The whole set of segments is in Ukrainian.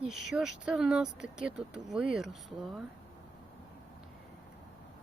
І що ж це в нас таке тут виросло? а?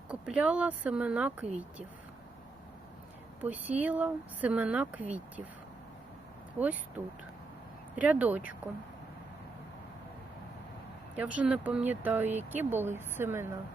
Купляла семена квітів. Посіяла семена квітів. Ось тут. Рядочком. Я вже не пам'ятаю, які були семена.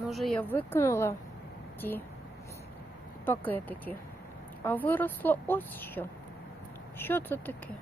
Може, я викинула ті пакетики. А виросло ось що. Що це таке?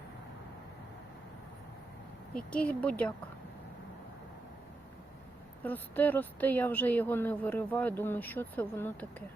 Якийсь будяк. Росте, росте, я вже його не вириваю, думаю, що це воно таке.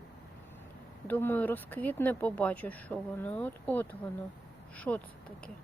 Думаю, розквітне, побачу, що воно. От от воно. Що це таке?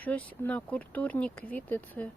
Щось на культурні квіти це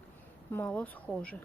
мало схоже.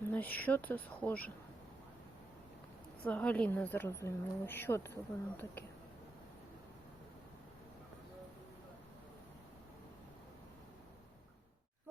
На що це схоже? Взагалі не зрозуміло, що це воно таке.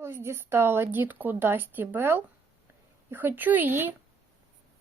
Ось дістала дітку Дасті Бел і хочу її,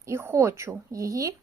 і хочу її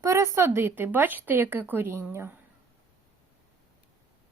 пересадити. Бачите, яке коріння?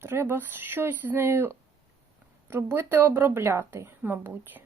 Треба щось з нею робити, обробляти, мабуть.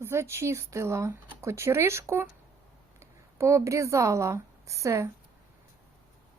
Зачистила кочеришку, пообрізала все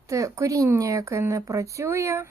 те коріння, яке не працює.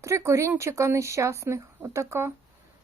Три корінчика нещасних, отака.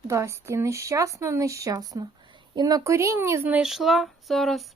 Дасті, нещасна, нещасна. І на корінні знайшла зараз.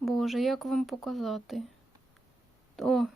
Боже, як вам показати? О,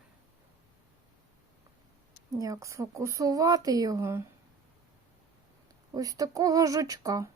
як сфокусувати його? Ось такого жучка.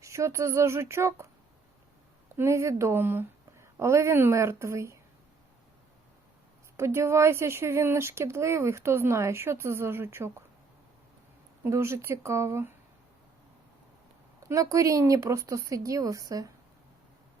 Що це за жучок? Невідомо. Але він мертвий. Сподіваюся, що він не шкідливий. Хто знає, що це за жучок. Дуже цікаво. На корінні просто сидів і все.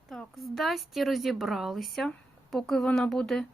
Так, з Дасті розібралися, поки вона буде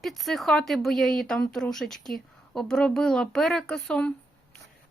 підсихати, бо я її там трошечки обробила перекисом,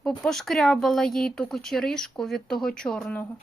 бо пошкрябала їй ту кочеришку від того чорного.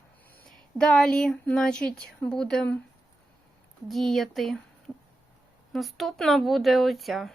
Далі, значить, будемо діяти. Наступна буде оця.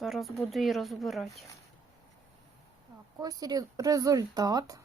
Зараз буду її розбирати. Ось результат.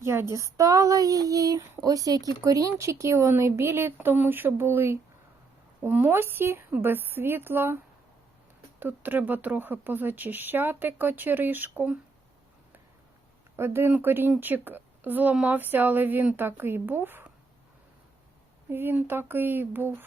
Я дістала її. Ось які корінчики, вони білі, тому що були у мосі без світла. Тут треба трохи позачищати кочеришку. Один корінчик зламався, але він такий був. Він такий був.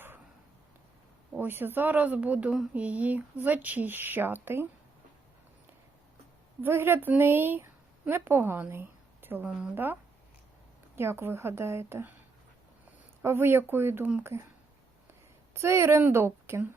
Ось зараз буду її зачищати. Вигляд в неї непоганий в цілому, да? Як ви гадаєте? А ви якої думки? Це Ірен Добкін.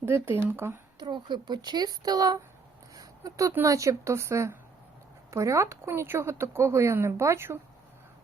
Дитинка. Трохи почистила. Ну, тут начебто все в порядку, нічого такого я не бачу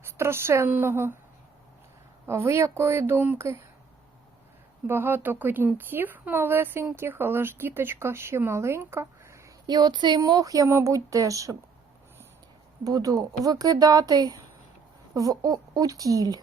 страшенного. А ви якої думки? Багато корінців малесеньких, але ж діточка ще маленька. І оцей мох я, мабуть, теж буду викидати в утіль.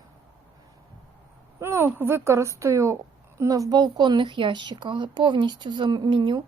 Ну, використаю в балконних ящиках, але повністю заміню.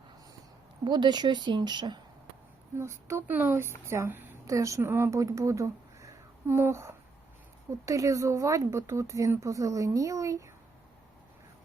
Буде щось інше. Наступна ось ця. Теж, мабуть, буду мох утилізувати, бо тут він позеленілий.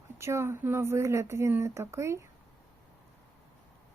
Хоча, на вигляд, він не такий.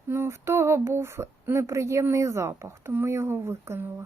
Ну, в того був неприємний запах, тому його викинула.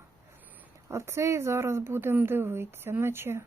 А цей зараз будемо дивитися, наче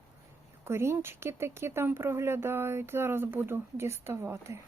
корінчики такі там проглядають. Зараз буду діставати.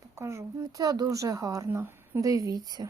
Покажу. Ну, ця дуже гарна. Дивіться.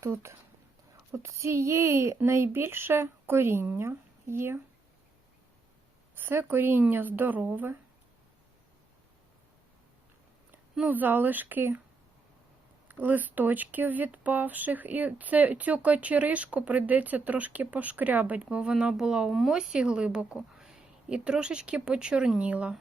Тут от цієї найбільше коріння є. Все коріння здорове. Ну, залишки листочків відпавших. І це, цю кочеришку прийдеться трошки пошкрябати, бо вона була у мосі глибоко і трошечки почорніла.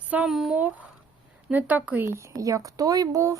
Сам мох не такий, як той був,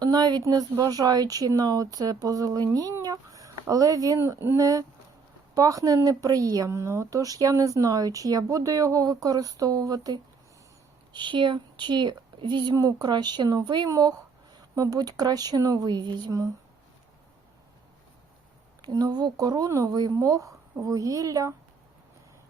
навіть не зважаючи на оце позеленіння, але він не пахне неприємно. Тож я не знаю, чи я буду його використовувати ще, чи візьму краще новий мох. Мабуть, краще новий візьму. Нову кору, новий мох, вугілля.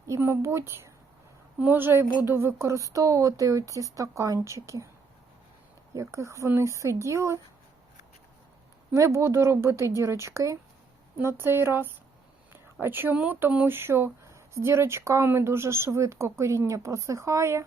І, мабуть, може, і буду використовувати оці стаканчики, в яких вони сиділи. Не буду робити дірочки на цей раз. А чому? Тому що з дірочками дуже швидко коріння просихає.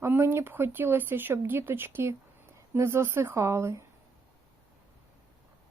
А мені б хотілося, щоб діточки не засихали.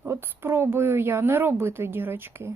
От спробую я не робити дірочки.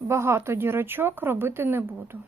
Багато дірочок робити не буду.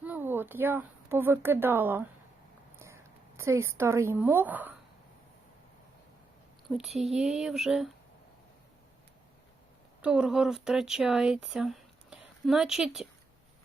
Ну от, я повикидала цей старий мох. У цієї вже тургор втрачається. Значить,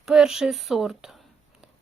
перший сорт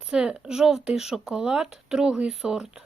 це жовтий шоколад, другий сорт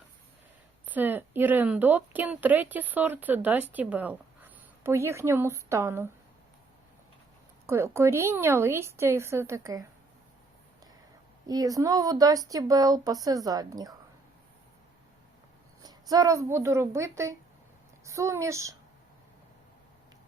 це Ірен Добкін, третій сорт це Дасті Белл. По їхньому стану. Коріння, листя і все таке. І знову Дасті Белл пасе задніх. Зараз буду робити суміш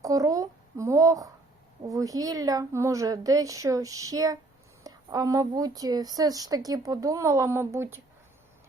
кору, мох, вугілля, може дещо ще. А мабуть, все ж таки подумала, мабуть,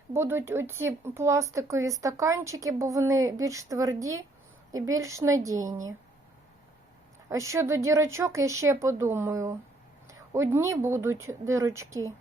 будуть оці пластикові стаканчики, бо вони більш тверді і більш надійні. А щодо дірочок, я ще подумаю. Одні будуть дирочки,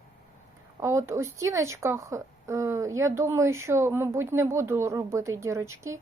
а от у стіночках, е, я думаю, що, мабуть, не буду робити дірочки,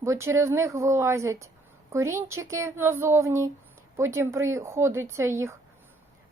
бо через них вилазять корінчики назовні, потім приходиться їх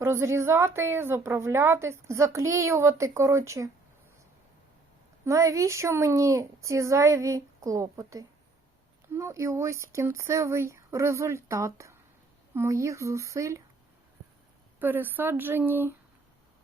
розрізати, заправляти, заклеювати. Коротше, навіщо мені ці зайві клопоти? Ну і ось кінцевий результат моїх зусиль пересаджені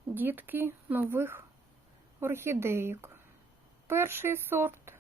дітки нових орхідеїк. Перший сорт,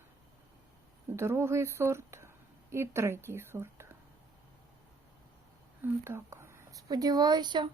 другий сорт і третій сорт. Ну Так. Сподіваюся,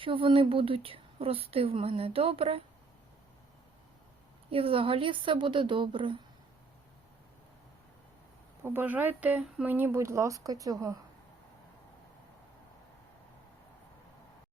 що вони будуть рости в мене добре. І взагалі все буде добре. Побажайте мені, будь ласка, цього.